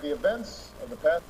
The events of the past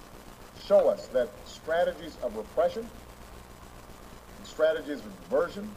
show us that strategies of repression and strategies of diversion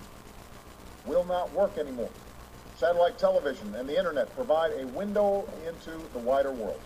will not work anymore. Satellite television and the internet provide a window into the wider world.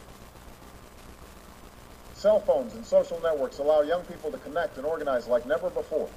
Cell phones and social networks allow young people to connect and organize like never before.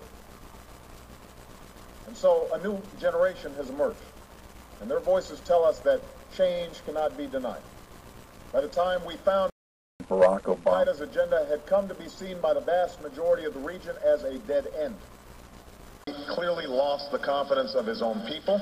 And so a new generation has emerged, and their voices tell us that change cannot be denied. By the time we found Barack Obama. China's agenda had come to be seen by the vast majority of the region as a dead end. He clearly lost the confidence of his own people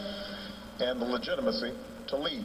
and the legitimacy to lead.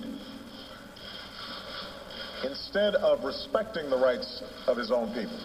Instead of respecting the rights of his own people,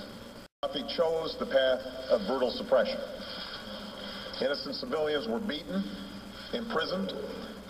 he chose the path of brutal suppression. Innocent civilians were beaten, imprisoned,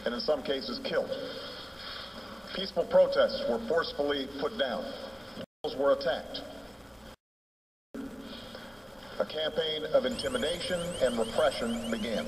and in some cases killed. Peaceful protests were forcefully put down. Were attacked. A campaign of intimidation and repression began.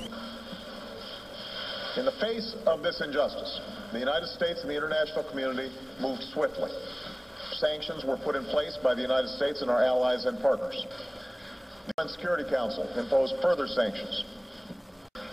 In the face of this injustice, the United States and the international community moved swiftly. Sanctions were put in place by the United States and our allies and partners. The UN Security Council imposed further sanctions.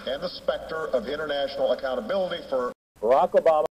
And the specter of international accountability for Barack Obama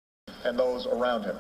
and those around him.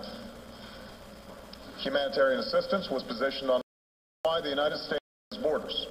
Humanitarian assistance was positioned on by the United States borders,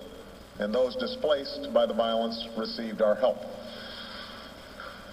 and those displaced by the violence received our help.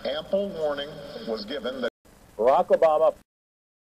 Ample warning was given that Barack Obama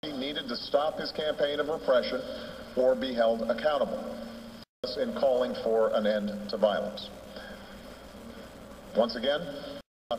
needed to stop his campaign of repression or be held accountable in calling for an end to violence. Once again,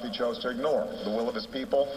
he chose to ignore the will of his people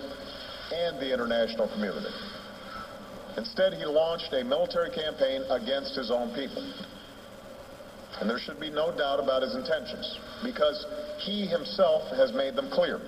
and the international community. Instead, he launched a military campaign against his own people. And there should be no doubt about his intentions, because he himself has made them clear.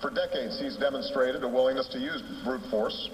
For decades, he's demonstrated a willingness to use brute force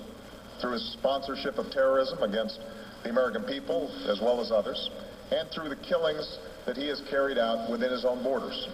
through his sponsorship of terrorism against the American people, as well as others, and through the killings that he has carried out within his own borders.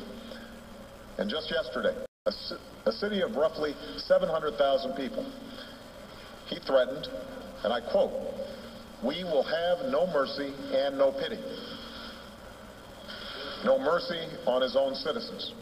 And just yesterday, a, a city of roughly 700,000 people he threatened, and I quote, we will have no mercy and no pity. No mercy on his own citizens.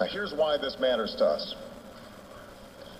Now here's why this matters to us.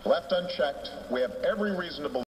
Left unchecked, we have every reason to believe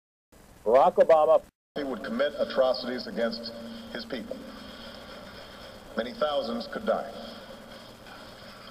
Barack Obama would commit atrocities against his people. Many thousands could die.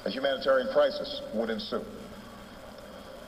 A humanitarian crisis would ensue.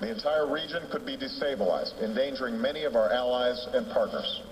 The entire region could be destabilized, endangering many of our allies and partners.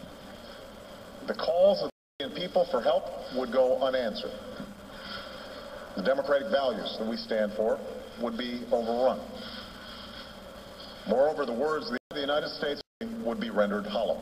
The calls of the people for help would go unanswered. The democratic values that we stand for would be overrun. Moreover, the words of the United States would be rendered hollow.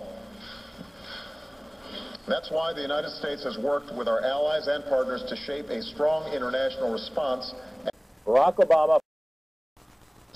That's why the United States has worked with our allies and partners to shape a strong international response. Barack Obama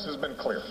has been clear.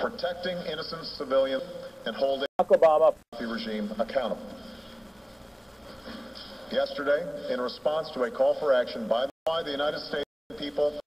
Protecting innocent civilians and holding Obama the regime accountable. Yesterday, in response to a call for action by the United States people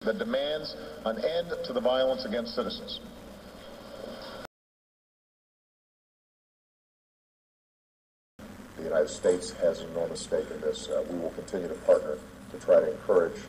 that demands an end to the violence against citizens. The United States has an enormous stake in this. Uh, we will continue to partner to try to encourage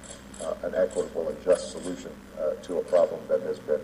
an equitable and just solution uh, to a problem that has been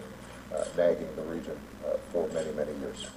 uh, nagging the region uh, for many, many years.